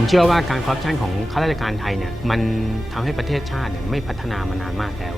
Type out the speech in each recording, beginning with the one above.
มเชื่อว่าการคอร์รัปชันของข้าราชการไทยเนี่ยมันทำให้ประเทศชาติเนี่ยไม่พัฒนามานานมากแล้ว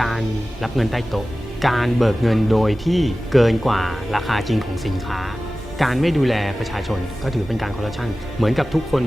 การรับเงินใต้โต๊ะ การเบิกเงินโดยที่เกินกว่าราคาจริงของสินค้า การไม่ดูแลประชาชนก็ถือเป็นการคอร์รัปชันเหมือนกับทุกคน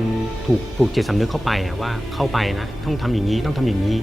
ถูกผูกจิตสำนึกเข้าไปว่าเข้าไปนะต้องทำอย่างนี้ต้องทำอย่างนี้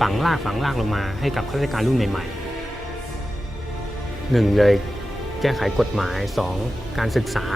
ฝังลากฝังลากลงมาให้กับข้าราชการรุ่นใหม่ๆหนึ่งเลยแก้ไขกฎหมายสองการศึกษา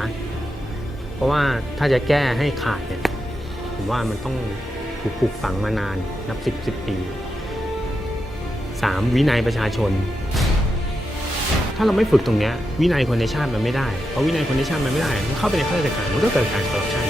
เพราะว่าถ้าจะแก้ให้ขาดเนี่ยผมว่ามันต้องถูกปลูกฝังมานานนับสิบสิบปี 3. วินัยประชาชน ถ้าเราไม่ฝึกตรงเนี้ยวินัยคนในชาติมันไม่ได้เพราะวินัยคนในชาติมันไม่ได้มันเข้าไปในข้าราชการมันก็เกิดการคอร์รัปชัน